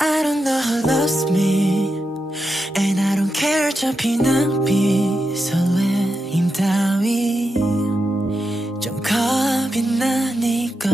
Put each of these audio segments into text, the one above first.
I don't know who loves me And I don't care 어차피 낭비 설레임 따위 좀 겁이 나니까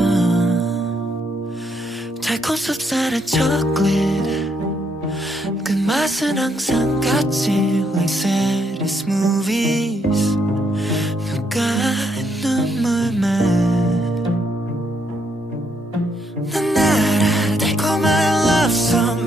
달콤 씁쓸한 초콜릿 그 맛은 항상 같지 Like saddest movies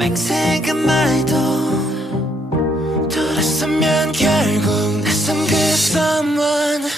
맹생한 말도 돌았으면 결국 낯선 그 someone